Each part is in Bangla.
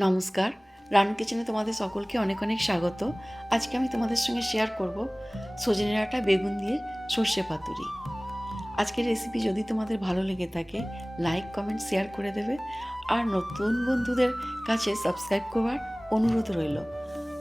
নমস্কার, রান কিচেনে তোমাদের সকলকে অনেক অনেক স্বাগত। আজকে আমি তোমাদের সঙ্গে শেয়ার করব সজনে ডাঁটা, বেগুন দিয়ে সর্ষে পাতুরি। আজকের রেসিপি যদি তোমাদের ভালো লেগে থাকে লাইক কমেন্ট শেয়ার করে দেবে। আর নতুন বন্ধুদের কাছে সাবস্ক্রাইব করবার অনুরোধ রইল।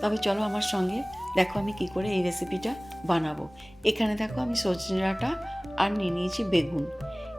তবে চলো আমার সঙ্গে দেখো আমি কি করে এই রেসিপিটা বানাবো। এখানে দেখো আমি সজনে ডাঁটা আর নিয়ে নিয়েছি বেগুন।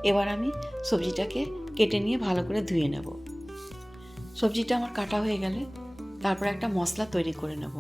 এবার আমি সবজিটাকে কেটে নিয়ে ভালো করে ধুয়ে নেব। সবজিটা আমার কাটা হয়ে গেলে তারপর একটা মশলা তৈরি করে নেব।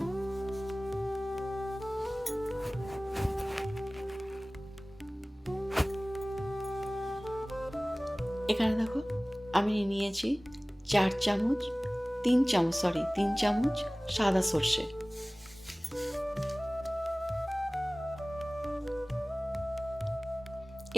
এখানে দেখো, আমি নিয়েছি চার চামচ, তিন চামচ সরি তিন চামচ সাদা সর্ষে।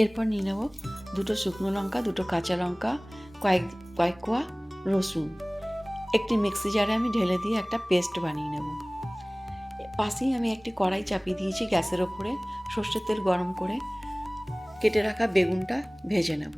এরপর নিয়ে নেব দুটো শুকনো লঙ্কা, দুটো কাঁচা লঙ্কা, কয়েক কয়েক কোয়া রসুন। একটি মিক্সি জারে আমি ঢেলে দিয়ে একটা পেস্ট বানিয়ে নেব। পাশেই আমি একটি কড়াই চাপিয়ে দিয়েছি গ্যাসের ওপরে সর্ষের তেল গরম করে কেটে রাখা বেগুনটা ভেজে নেব।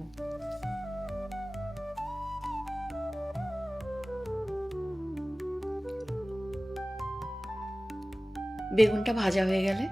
বেগুনটা ভাজা হয়ে গেলে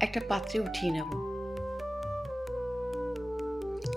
একটা পাত্রে উঠিয়ে নেব।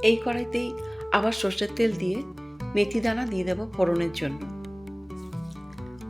এই কড়াইতেই আবার সর্ষের তেল দিয়ে মেথি দানা দিয়ে দেবো ফোড়নের জন্য।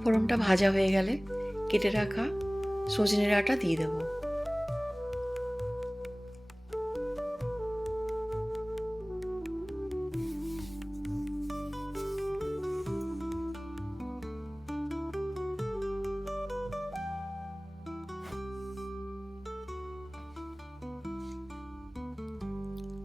ফোড়নটা ভাজা হয়ে গেলে কেটে রাখা সজনে ডাঁটা দিয়ে দেবো।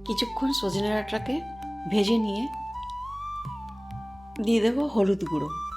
কিছুক্ষণ সজনে ডাঁটাকে ভেজে নিয়ে দিয়ে দেবো হলুদ গুঁড়ো।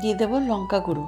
দিয়ে দেব লঙ্কা গুঁড়ো।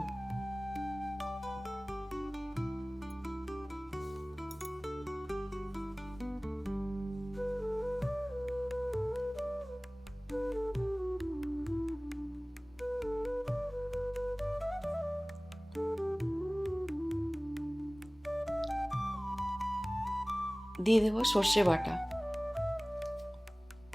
দিয়ে দেবো সর্ষে বাটা।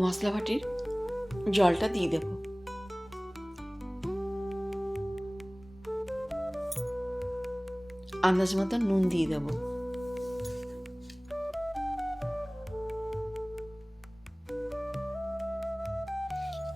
মশলা বাটির জলটা দিয়ে দেব। আন্দাজ মতো নুন দিয়ে দেব।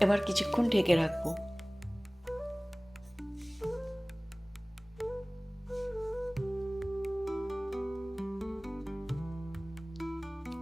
এবার কিছুক্ষণ ঢেকে রাখব।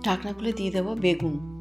ঢাকনা খুলে দিয়ে দেবো বেগুন।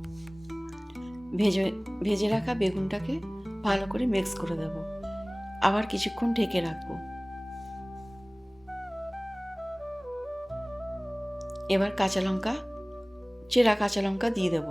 ভেজে ভেজে রাখা বেগুনটাকে ভালো করে মিক্স করে দেব। আবার কিছুক্ষণ ঢেকে রাখব। এবার কাঁচা লঙ্কা, চেরা কাঁচা লঙ্কা দিয়ে দেব।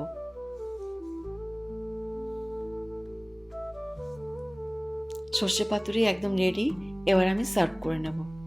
সর্ষে পাতুরি একদম রেডি এবার আমি সার্ভ করে নেব।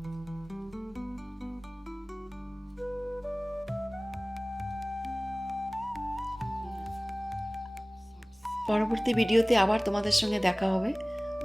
পরবর্তী ভিডিওতে আবার তোমাদের সঙ্গে দেখা হবে।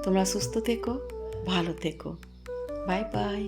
তোমরা সুস্থ থেকো ভালো থেকো। Bye bye.